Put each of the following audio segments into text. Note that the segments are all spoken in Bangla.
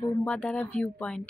বোম্বাদারা ভিউ পয়েন্ট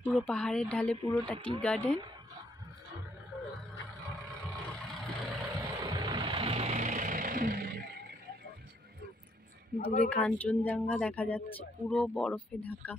পুরো পাহাড়ের ঢালে পুরোটা টি গার্ডেন দূরে কাঞ্চনজঙ্ঘা দেখা যাচ্ছে পুরো বরফে ঢাকা।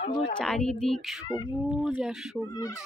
পুরো চারিদিক সবুজ আর সবুজ।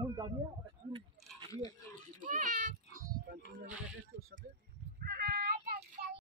ফুল দাঁড়িয়ে ফুল দিয়ে একটা সাথে